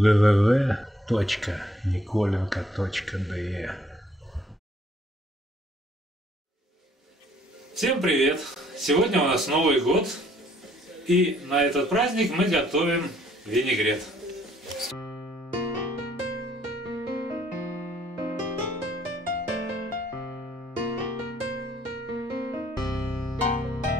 www.nikolenko.de Всем привет! Сегодня у нас Новый год, и на этот праздник мы готовим винегрет.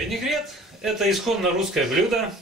Винегрет – это исходно русское блюдо,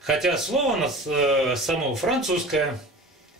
хотя слово у нас э, само французское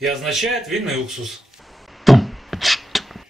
и означает винный уксус.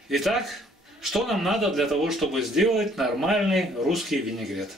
Итак, что нам надо для того, чтобы сделать нормальный русский винегрет?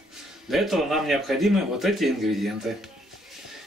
Для этого нам необходимы вот эти ингредиенты.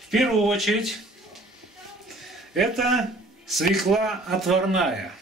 В первую очередь, это свекла отварная.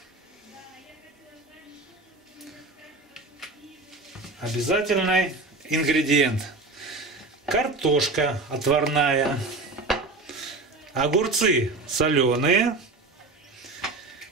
Обязательный ингредиент. Картошка отварная. Огурцы соленые.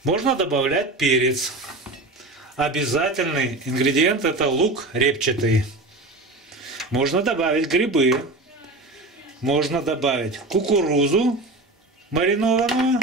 Можно добавлять перец. Обязательный ингредиент это лук репчатый. Можно добавить грибы. Можно добавить кукурузу маринованную.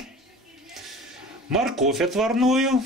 Морковь отварную.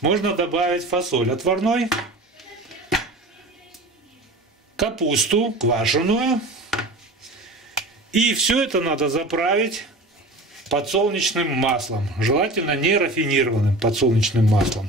Можно добавить фасоль отварной капусту квашеную. И все это надо заправить подсолнечным маслом. Желательно не рафинированным подсолнечным маслом.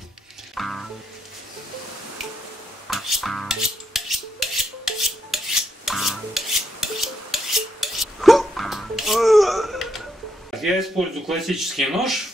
Я использую классический нож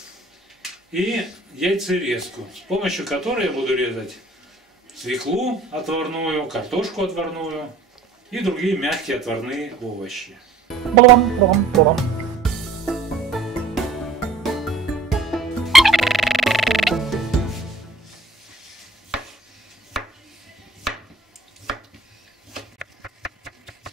и яйцерезку, с помощью которой я буду резать свеклу отварную, картошку отварную и другие мягкие отварные овощи.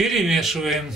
Перемешиваем.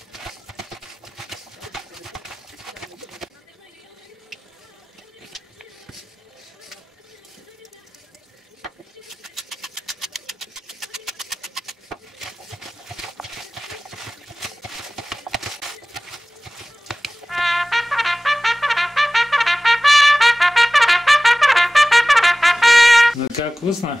Как вкусно?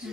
Ну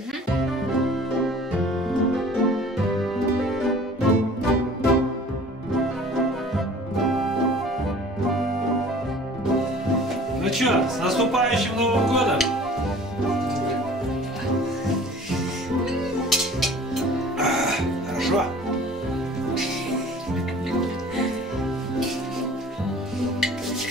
что, с наступающим Новым годом!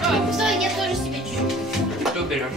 А, постой, я тоже себе чуть-чуть. Что берем?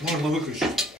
Можно выключить.